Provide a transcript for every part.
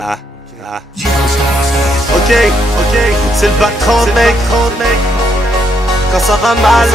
ah, ah. Ok, ok, c'est le bac 30 mec. Quand ça va mal,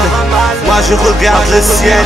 moi je regarde le ciel.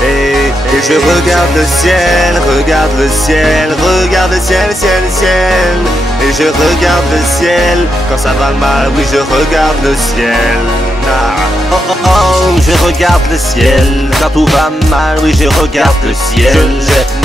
Et, et je regarde le ciel, regarde le ciel, regarde le ciel, ciel, ciel. Et je regarde le ciel, quand ça va mal, oui je regarde le ciel. Ah. Oh oh oh, je regarde le ciel, quand tout va mal, oui je regarde le ciel. Je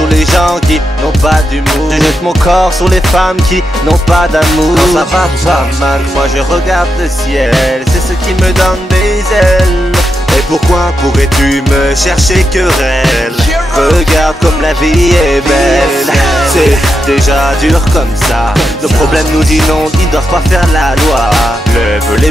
sur les gens qui n'ont pas d'humour. Je jette mon corps sur les femmes qui n'ont pas d'amour. Quand ça va pas mal, moi je regarde le ciel, c'est ce qui me donne des ailes. Et pourquoi pourrais-tu me chercher querelle? Regarde comme la vie est belle. C'est déjà dur comme ça. Nos problèmes nous inondent, ils doivent pas faire la loi. Lève les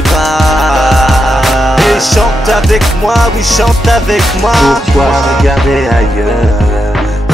bras. Et chante avec moi, oui chante avec moi. Pourquoi regarder ailleurs?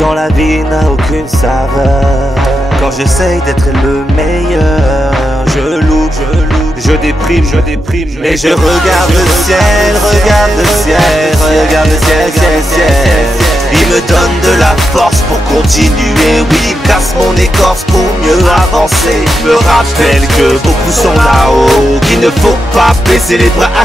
Quand la vie n'a aucune saveur Quand j'essaye d'être le meilleur Je loupe, je loupe je déprime, je déprime. Mais je regarde le ciel, regarde le ciel, regarde le ciel, ciel, ciel. Il me donne de la force pour continuer, oui, il casse mon écorce pour mieux avancer. Me rappelle que beaucoup sont là-haut, qu'il ne faut pas baisser les bras à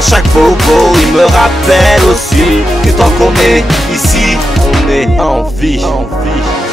chaque bobo. Il me rappelle aussi que tant qu'on est I don't fish.